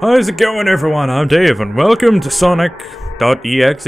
How's it going everyone? I'm Dave and welcome to Sonic.exe.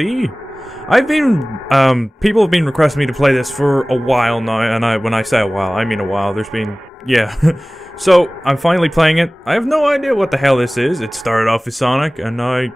I've been, um, people have been requesting me to play this for a while now, and I, when I say a while, I mean a while. There's been, yeah. so, I'm finally playing it. I have no idea what the hell this is. It started off as Sonic, and now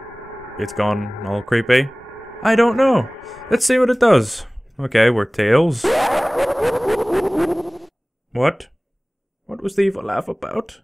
it's gone all creepy. I don't know. Let's see what it does. Okay, we're Tails. What? What was the evil laugh about?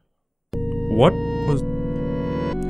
What was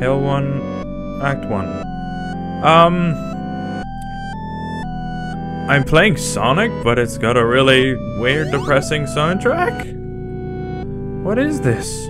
Hell 1 Act 1? Um I'm playing Sonic, but it's got a really weird, depressing soundtrack? What is this?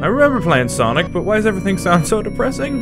I remember playing Sonic, but why does everything sound so depressing?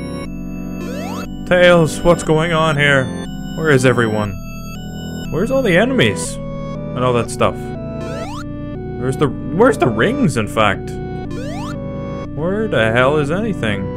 Tails, what's going on here? Where is everyone? Where's all the enemies? And all that stuff? Where's the- where's the rings, in fact? Where the hell is anything?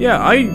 Yeah, I...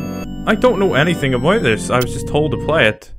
I don't know anything about this. I was just told to play it.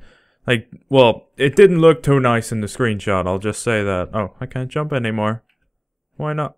Like, well, it didn't look too nice in the screenshot, I'll just say that. Oh, I can't jump anymore. Why not?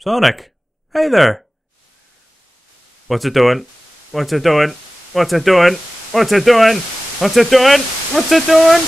Sonic! Hey there! What's it doing? What's it doing? What's it doing? What's it doing? What's it doing? What's it doing?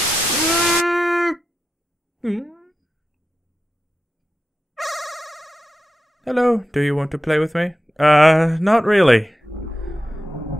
Hello, do you want to play with me? Uh, not really.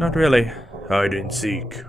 Not really. Hide and seek.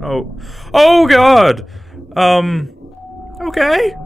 Oh. Oh god! Um. Okay.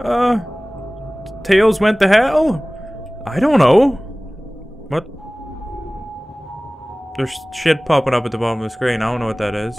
Uh. Tails went to hell? I don't know. What? There's shit popping up at the bottom of the screen. I don't know what that is.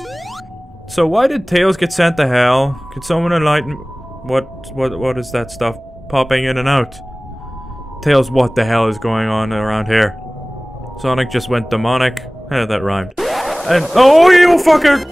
So why did Tails get sent to hell? Could someone enlighten what what what is that stuff popping in and out? Tails, what the hell is going on around here? Sonic just went demonic. Eh, that rhymed. And oh, you fucker!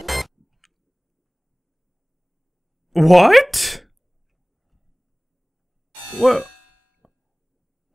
What? What?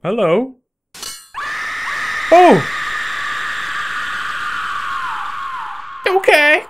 Hello? Oh! Okay.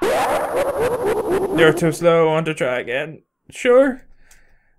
You're too slow. Want to try again? Sure.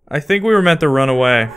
I think we were meant to run away.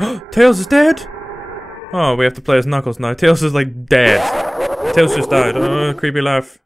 Tails is dead? Oh, we have to play as Knuckles now. Tails is like dead. Tails just died. Oh, creepy laugh.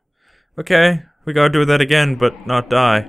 Okay, we gotta do that again, but not die.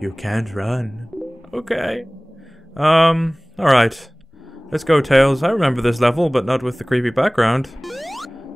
You can't run. Okay. Um, alright. Let's go, Tails. I remember this level, but not with the creepy background.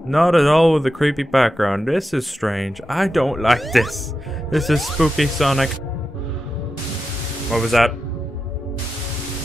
Not at all with the creepy background. This is strange. I don't like this. This is spooky Sonic. What was that?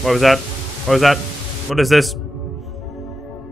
What was that? What was that? What is this?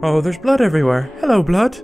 Oh, there's blood everywhere. Hello, blood.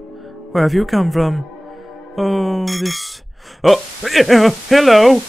Where have you come from? Oh, this... Oh, hello!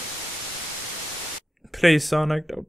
Please, Sonic, don't...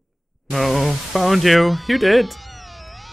No, found you. You did.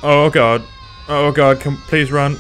Oh, God. Oh, God, come, please run.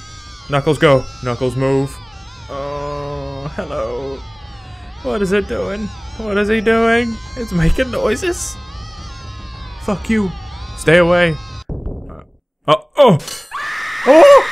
Knuckles, go. Knuckles, move. Oh, hello. What is it doing? What is he doing? It's making noises. Fuck you. Stay away. Uh, oh, oh! Oh!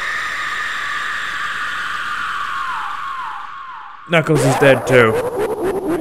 Knuckles is dead too.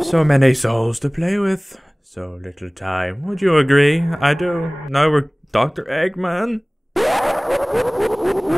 So many souls to play with. So little time. Would you agree? I do. Now we're Dr. Eggman.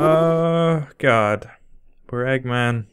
Oh, God. We're Eggman.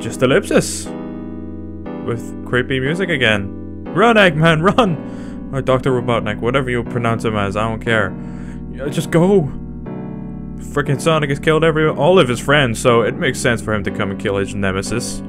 Just ellipsis. With creepy music again. Run, Eggman, run! Or Dr. Robotnik, whatever you pronounce him as, I don't care. Uh, just go. Frickin' Sonic has killed every all of his friends, so it makes sense for him to come and kill his nemesis.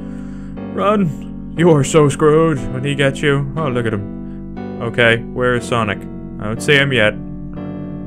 Run! You are so screwed when he gets you. Oh, look at him. Okay, where is Sonic? I don't see him yet.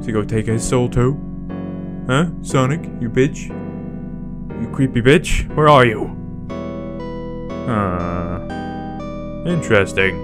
Is he go take his soul too? Huh? Sonic, you bitch? You creepy bitch? Where are you? Uh, interesting.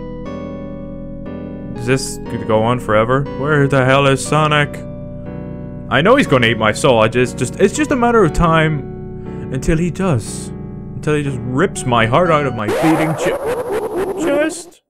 Is this gonna go on forever? Where the hell is Sonic? I know he's gonna eat my soul. I just, just, it's just a matter of time until he does. Until he just rips my heart out of my beating ch chest,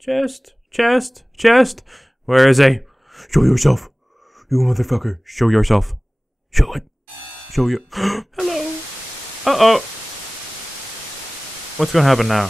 chest, chest, chest. Where is he? Show yourself, you motherfucker. Show yourself. Show it. Show you. Hello. Uh oh. What's gonna happen now?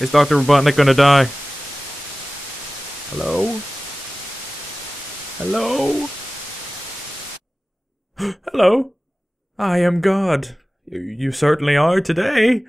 Is Dr. Robotnik gonna die? Hello? Hello? Hello. I am God. You, you certainly are today.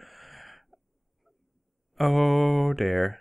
Oh dear.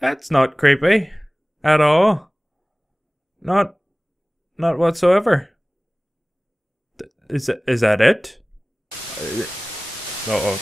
That's not creepy. At all. Not. Not whatsoever. Th- Is that, is that it? Uh oh.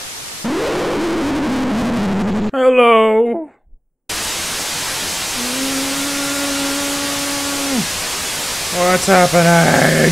Hello. What's happening?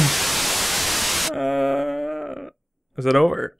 Uh, is it over?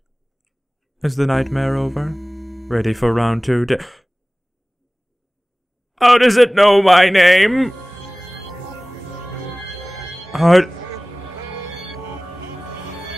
Is the nightmare over? Ready for round two? How does it know my name? How?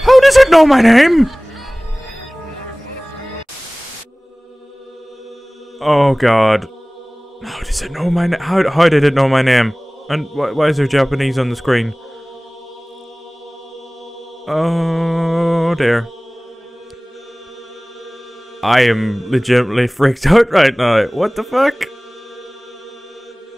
How does it know my name? Oh God! How does it know my name? How how did it know my name? And why, why is there Japanese on the screen? Oh dear. I am legitimately freaked out right now. What the fuck?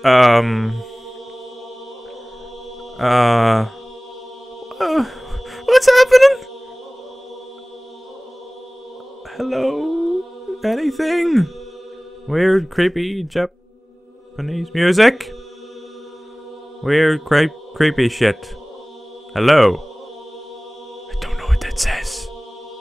Um. Uh. uh, what's happening? Hello? Anything? Weird, creepy Japanese music? Weird, creep, creepy shit. Hello? I don't know what that says.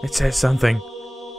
It says something.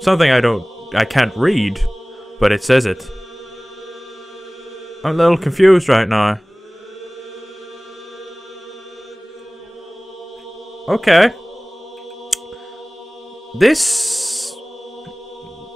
Something I don't. I can't read, but it says it. I'm a little confused right now. Okay. This.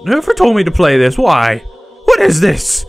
Whoever told me to play this? Why? What is this?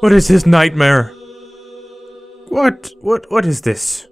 What is this nightmare? What? What? What is this?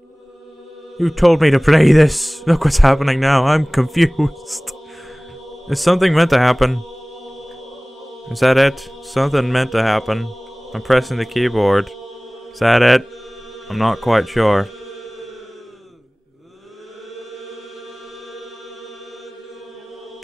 You told me to play this. Look what's happening now. I'm confused. Is something meant to happen? Is that it? Something meant to happen. I'm pressing the keyboard. Is that it? I'm not quite sure.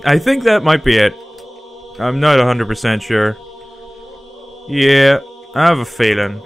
I think that might be it. I'm not 100% sure. Yeah, I have a feeling.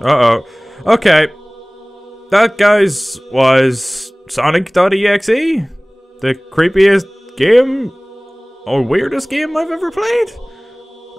Uh-oh. Okay. That, guys, was Sonic.exe. The creepiest game or weirdest game I've ever played.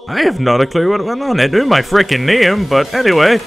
I have not a clue what went on. It knew my freaking name, but anyway.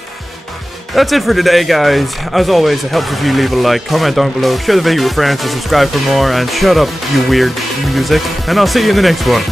That's it for today, guys. As always, it helps if you leave a like, comment down below, share the video with friends, and subscribe for more. And shut up, you weird music. And I'll see you in the next one.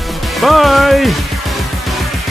Bye!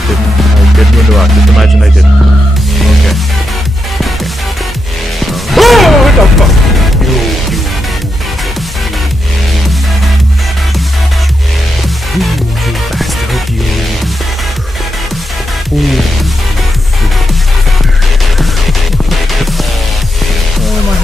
Didn't, I didn't mean to rock. Just imagine I didn't.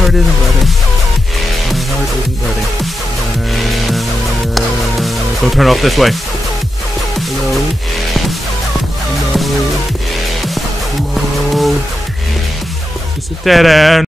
Heart isn't ready. My heart isn't ready. Uh, don't turn off this way. Hello? Hello? Hello? Is this a dead end?